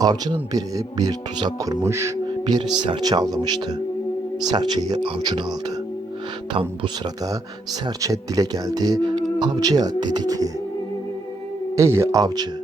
Avcının biri bir tuzak kurmuş, bir serçe avlamıştı. Serçeyi avcuna aldı. Tam bu sırada serçe dile geldi, avcıya dedi ki, Ey avcı,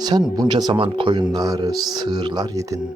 sen bunca zaman koyunlar, sığırlar yedin.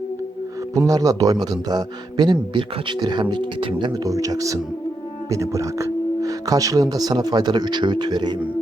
Bunlarla doymadın da benim birkaç dirhemlik etimle mi doyacaksın? Beni bırak. Karşılığında sana faydalı üç öğüt vereyim.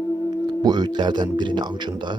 Bu öğütlerden birini avucunda,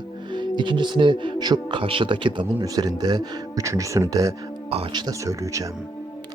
ikincisini şu karşıdaki damın üzerinde, üçüncüsünü de ağaçta söyleyeceğim.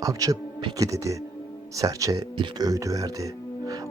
Avcı peki dedi. Serçe ilk öğüdü verdi.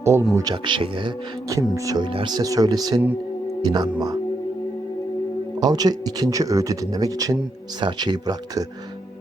Olmayacak şeye kim söylerse söylesin inanma. Avcı ikinci öğüdü dinlemek için serçeyi bıraktı.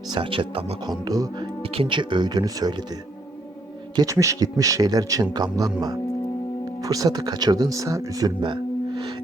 Serçe dama kondu, ikinci öğüdünü söyledi. Geçmiş gitmiş şeyler için gamlanma. Fırsatı kaçırdınsa üzülme.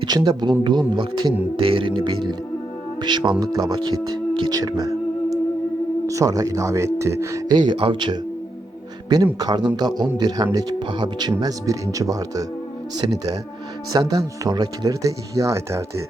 İçinde bulunduğun vaktin değerini bil. Pişmanlıkla vakit geçirme. Sonra ilave etti. Ey avcı! Benim karnımda on dirhemlik paha biçilmez bir inci vardı. Seni de, senden sonrakileri de ihya ederdi.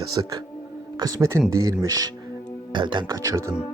Yazık. Kısmetin değilmiş. Elden kaçırdın.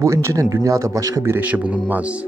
Bu incinin dünyada başka bir eşi bulunmaz.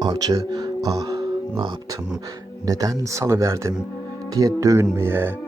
Avcı, ah ne yaptım, neden salıverdim diye dövünmeye,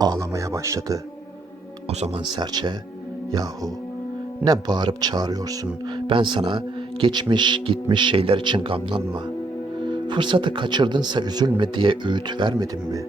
ağlamaya başladı. O zaman serçe, yahu ne bağırıp çağırıyorsun, ben sana geçmiş gitmiş şeyler için gamlanma. Fırsatı kaçırdınsa üzülme diye öğüt vermedim mi?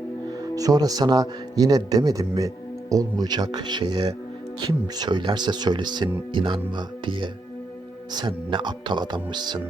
Sonra sana yine demedim mi olmayacak şeye kim söylerse söylesin inanma diye. Sen ne aptal adammışsın.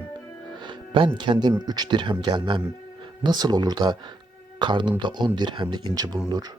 Ben kendim üç dirhem gelmem. Nasıl olur da karnımda on dirhemlik inci bulunur?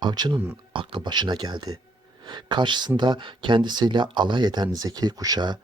Avcının aklı başına geldi. Karşısında kendisiyle alay eden zeki kuşa,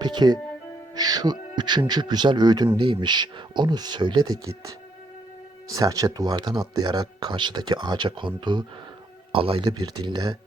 peki şu üçüncü güzel öğüdün neymiş onu söyle de git. Serçe duvardan atlayarak karşıdaki ağaca kondu, alaylı bir dille,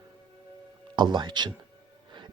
Allah için.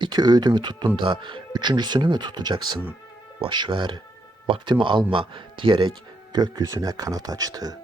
İki öğüdümü tuttun da üçüncüsünü mü tutacaksın? Boş ver, vaktimi alma diyerek gökyüzüne kanat açtı.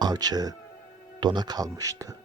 Avcı dona kalmıştı.